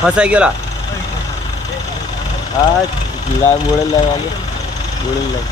ફસાઈ ગયો હા લાવ મોડેલ લાવ મોડેલ લાવ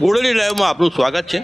બોડેલી લાઈવમાં આપનું સ્વાગત છે.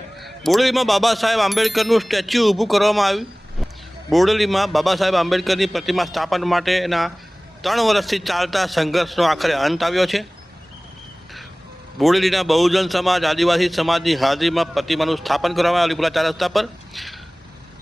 બોડેલીમાં બાબા સાહેબ આંબેડકરનું સ્ટેચ્યુ ઊભું કરવામાં આવ્યું. બોડેલીમાં બાબા સાહેબ આંબેડકરની પ્રતિમા સ્થાપન માટેના ત્રણ વર્ષથી ચાલતા સંઘર્ષનો આખરે અંત આવ્યો છે. બોડેલીના બહુજન સમાજ આદિવાસી સમાજની હાજરીમાં પ્રતિમાનું સ્થાપન કરવામાં આવ્યું. અલીપુરા ચાર રસ્તા પર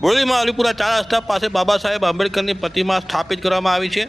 બોડેલીમાં અલીપુરા ચાર રસ્તા પાસે બાબા સાહેબ આંબેડકરની પ્રતિમા સ્થાપિત કરવામાં આવી છે.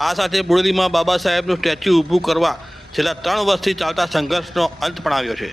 આ સાથે બોરડીમાં બાબા સાહેબનું સ્ટેચ્યુ ઊભું કરવા છેલ્લા ત્રણ વર્ષથી ચાલતા સંઘર્ષનો અંત પણ આવ્યો છે.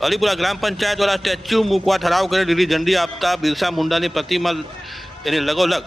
અલીપુરા ગ્રામ પંચાયત દ્વારા સ્ટેચ્યુ મૂકવા ઠરાવ કરી લીલી ઝંડી આપતા બિરસા મુંડાની પ્રતિમા એની લગોલગ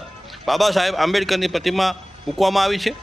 બાબા સાહેબ આંબેડકરની પ્રતિમા મૂકવામાં આવી છે.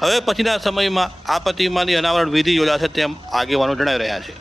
હવે પછીના સમયમાં આ પ્રતિમાની અનાવરણ વિધિ યોજાશે તેમ આગેવાનો જણાવી રહ્યા છે.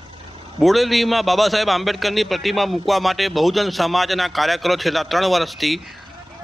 બોડેલીમાં બાબા સાહેબ આંબેડકરની પ્રતિમા મૂકવા માટે બહુજન સમાજના કાર્યકરો છેલ્લા ત્રણ વર્ષથી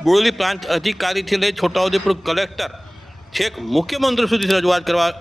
બોડેલી પ્રાંત અધિકારીથી લઈ છોટાઉદેપુર કલેક્ટર છેક મુખ્યમંત્રી સુધી રજૂઆત કરવા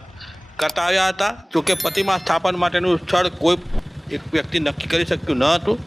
કરતા આવ્યા હતા. જોકે પ્રતિમા સ્થાપન માટેનું સ્થળ કોઈ એક વ્યક્તિ નક્કી કરી શક્યું ન હતું.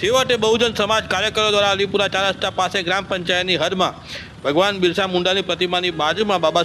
છેવટે બહુજન સમાજ કાર્યકરો દ્વારા અલીપુરા ચાર રસ્તા પાસે ગ્રામ પંચાયતની હદમાં ભગવાન બિરસા મુંડાની પ્રતિમાની બાજુમાં બાબા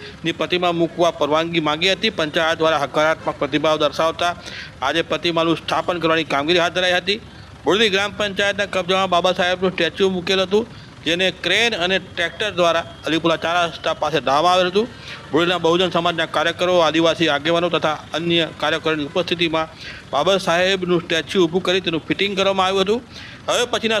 સાહેબની પ્રતિમા મૂકવા પરવાનગી માંગી હતી. પંચાયત દ્વારા હકારાત્મક પ્રતિભાવ દર્શાવતા આજે પ્રતિમાનું સ્થાપન કરવાની કામગીરી હાથ ધરાઈ હતી. બોરડી ગ્રામ પંચાયતના કબજામાં બાબા સાહેબનું સ્ટેચ્યુ મૂકેલ હતું, જેને ક્રેન અને ટ્રેક્ટર દ્વારા અલીપુરા ચાર રસ્તા પાસે ધાવવામાં આવેલ હતું. બોરડીના બહુજન સમાજના કાર્યકરો, આદિવાસી આગેવાનો તથા અન્ય કાર્યકરોની ઉપસ્થિતિમાં બાબા સાહેબનું સ્ટેચ્યુ ઊભું કરી તેનું ફિટિંગ કરવામાં આવ્યું હતું. હવે પછીના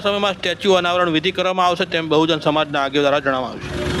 સમયમાં સ્ટેચ્યુ અનાવરણ વિધિ કરવામાં આવશે તેમ બહુજન સમાજના આગેવાન દ્વારા જણાવવામાં આવ્યું છે.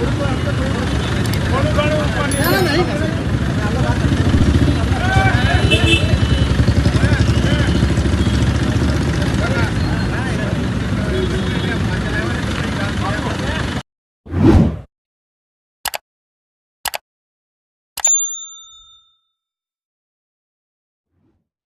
गणु गणु